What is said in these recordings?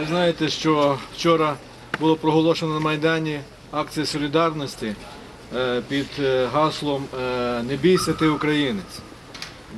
Ви знаєте, що вчора було проголошено на Майдані акція солідарності е, під е, гаслом е, Не бійся ти українець.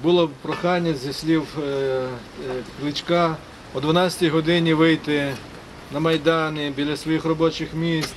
Було прохання зі слів Кличка о 12 годині вийти на Майдані біля своїх робочих місць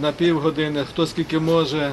на півгодини, хто скільки може,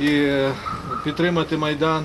і е, підтримати Майдан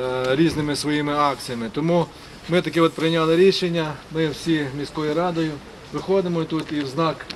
е, різними своїми акціями. Тому ми таке от прийняли рішення, ми всі міською радою виходимо тут і в знак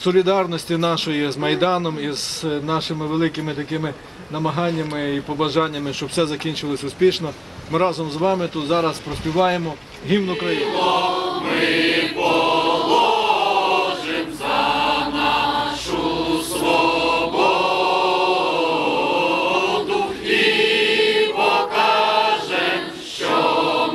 солідарності нашої з Майданом і з е, нашими великими такими намаганнями і побажаннями, щоб все закінчилось успішно. Ми разом з вами тут зараз проспіваємо гімн України.